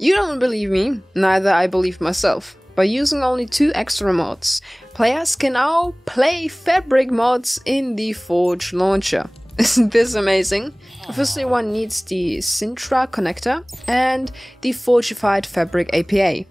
You don't believe me, neither I believe myself. By using only two extra mods, players can now play Fabric mods in the Forge launcher. Isn't this amazing? Firstly, one needs the Sinytra connector and the Forgified Fabric API.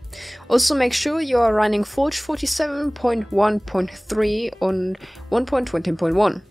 Also, make sure you are running Forge 47.1.3 on 1.20.1.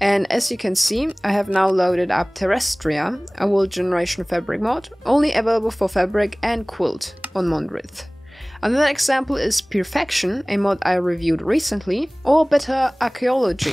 And as you can see, I have now loaded up Terrestria, a world generation fabric mod, only available for fabric and quilt on Modrinth. Another example is Perfection, a mod I reviewed recently, or better Archaeology,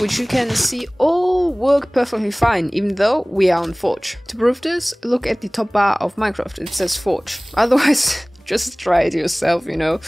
which you can see all work perfectly fine, even though we are on Forge. To prove this, look at the top bar of Minecraft, it says Forge. Otherwise, just try it yourself, you know.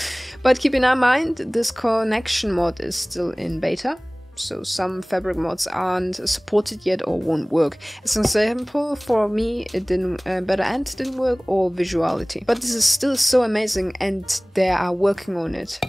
But keep in mind, this connection mod is still in beta, so some fabric mods aren't supported yet or won't work. As an example, for me, it didn't uh, better end didn't work or visuality. But this is still so amazing, and they are working on it.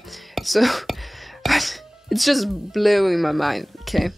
So, it's just blowing my mind. Okay,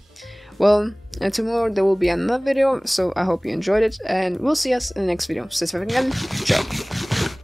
well. Uh, tomorrow there will be another video, so I hope you enjoyed it, and we'll see us in the next video. Stay safe again. Ciao.